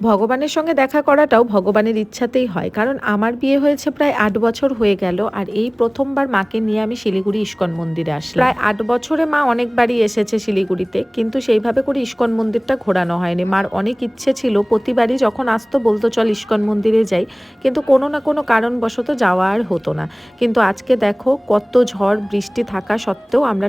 ভগবানের সঙ্গে দেখা করাটাও ভগবানের ইচ্ছাতেই হয়। কারণ আমার বিয়ে হয়েছে প্রায় আট বছর হয়ে গেল আর এই প্রথমবার মাকে নিয়ে আমি শিলিগুড়ি ইস্কন মন্দিরে আসলাম। প্রায় আট বছরে মা অনেকবারই এসেছে শিলিগুড়িতে, কিন্তু সেইভাবে করে ইস্কন মন্দিরটা ঘোরানো হয়নি। মার অনেক ইচ্ছে ছিল, প্রতিবারই যখন আসতো বলতো, চল ইস্কন মন্দিরে যাই। কিন্তু কোনো না কোনো কারণবশত যাওয়া আর হতো না। কিন্তু আজকে দেখো, কত ঝড় বৃষ্টি থাকা সত্ত্বেও আমরা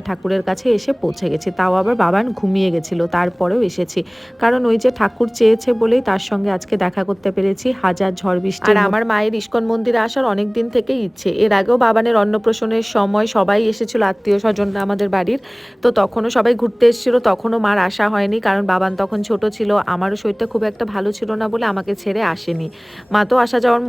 ঠাকুরের কাছে এসে পৌঁছে গেছি। তাও আবার বাবান ঘুমিয়ে গেছিল, তারপরেও এসেছি। কারণ ওই যে ঠাকুর চেয়েছে বলেই তার সঙ্গে আজকে দেখা করতে পেরেছি হাজার ঝড় বৃষ্টি আর আমার মায়ের ইস্কন মন্দিরে আসার অনেক দিন থেকেই ইচ্ছে। এর আগেও বাবানের অন্নপ্রাশনের সময় সবাই এসেছিল আত্মীয় স্বজনরা আমাদের বাড়ির। তো তখনও সবাই ঘুরতে এসেছিল তখনও মার আসা হয়নি কারণ বাবান তখন ছোট ছিল। আমারও শরীরটা খুব একটা ভালো ছিল না বলে আমাকে ছেড়ে আসেনি। মা তো আসা যাওয়ার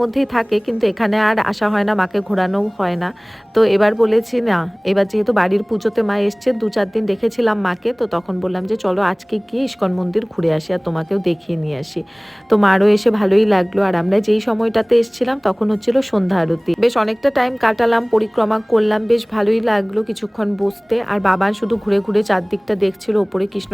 মধ্যেই থাকে কিন্তু এখানে আর আসা হয় না মাকে ঘোরানোও হয় না। তো এবার বলেছি না এবার যেহেতু বাড়ির পুজোতে মা এসছে দু চার দিন দেখেছিলাম মাকে তো তখন বললাম যে চলো আজকে গিয়ে ইস্কন মন্দির ঘুরে আসি আর তোমাকেও দেখিয়ে নিয়ে আসি। তো মারও এসে ভালোই লাগল। আর আমরা যেই সময়টাতে এসেছিলাম তখন হচ্ছিল সন্ধ্যা আরতি। বেশ অনেকটা টাইম কাটালাম, পরিক্রমা করলাম, বেশ ভালোই লাগল কিছুক্ষণ বসতে। আর বাবা শুধু ঘুরে ঘুরে চারদিকটা দেখছিল, ওপরে কৃষ্ণ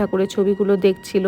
ঠাকুরের ছবিগুলো দেখছিল।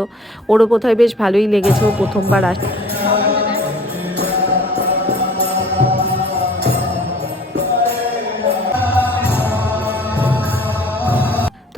ওরও বোধহয় বেশ ভালোই লেগেছে, ও প্রথমবার আস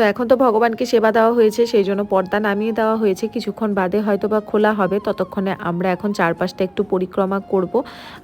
তো এখন তো ভগবানকে সেবা দেওয়া হয়েছে, সেই জন্য পর্দা নামিয়ে দেওয়া হয়েছে। কিছুক্ষণ বাদে হয়তো বা খোলা হবে, ততক্ষণে আমরা এখন চারপাশটা একটু পরিক্রমা করব।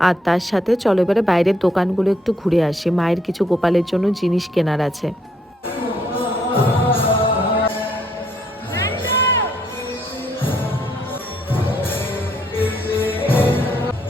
আর তার সাথে চলো এবারে বাইরের দোকানগুলো একটু ঘুরে আসি। মায়ের কিছু গোপালের জন্য জিনিস কেনার আছে।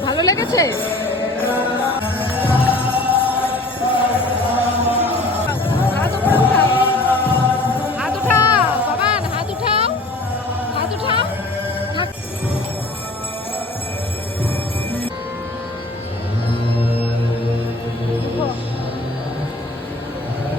ভালো লেগেছে?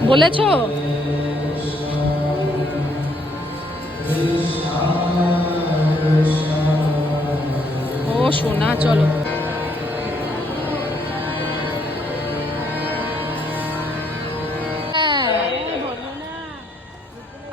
বলেছ? ও সোনা চলো।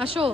আসো।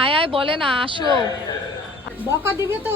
আয় আয় বলে না আসো। বকা দিবে তো।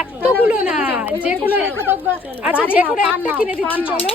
এতগুলো না যেগুলো আচ্ছা যেগুলো একটা কিনে দিচ্ছি চলো।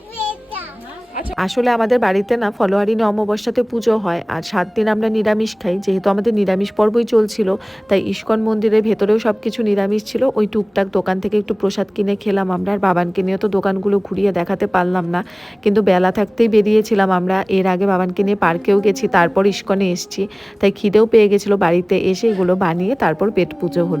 আসলে আমাদের বাড়িতে না ফলোয়ারিনী অমাবস্যাতে পুজো হয়, আর সাত দিন আমরা নিরামিষ খাই, যেহেতু আমাদের নিরামিষ পর্বই চলছিল, তাই ইস্কন মন্দিরের ভেতরেও সব কিছু নিরামিষ ছিল, ওই টুকটাক দোকান থেকে একটু প্রসাদ কিনে খেলাম আমরা, আর বাবানকে নিয়ে তো দোকানগুলো ঘুরিয়ে দেখাতে পারলাম না, কিন্তু বেলা থাকতেই বেরিয়েছিলাম আমরা, এর আগে বাবানকে নিয়ে পার্কেও গেছি, তারপর ইস্কনে এসছি, তাই খিদেও পেয়ে গেছিল, বাড়িতে এসে এগুলো বানিয়ে তারপর পেট পুজো হলো।